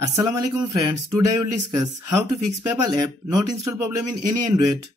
Assalamu alaikum friends, today I will discuss how to fix PayPal app not install problem in any Android.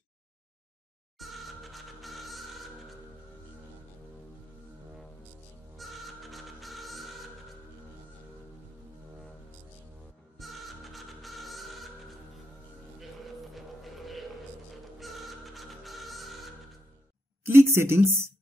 Click settings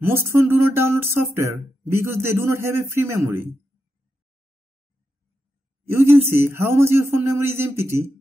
Most phones do not download software because they do not have a free memory. You can see how much your phone memory is empty.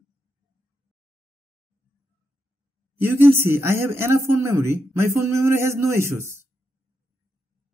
You can see I have enough phone memory. My phone memory has no issues.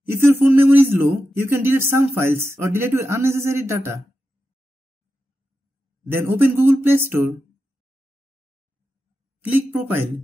If your phone memory is low, you can delete some files or delete your unnecessary data. Then open Google Play Store. Click Profile.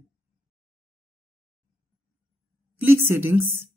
Click Settings.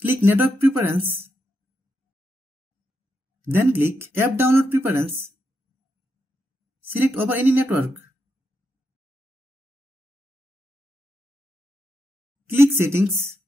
Click Network Preference. Then click App Download Preference. Select over any network. Click Settings.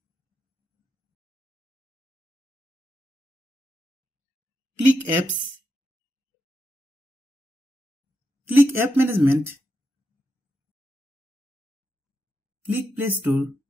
Click Apps. Click App Management. Click Play Store.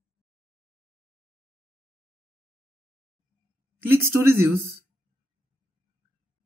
Click Storage Use.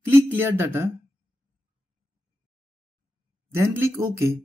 Click Clear Data. Then click OK.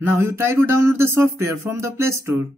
Now you try to download the software from the Play Store.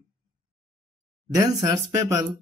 Then search PayPal.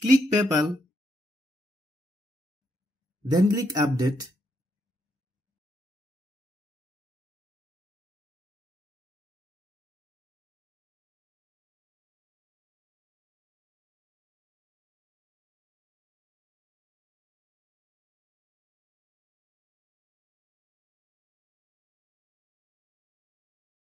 Click PayPal. Then click Update.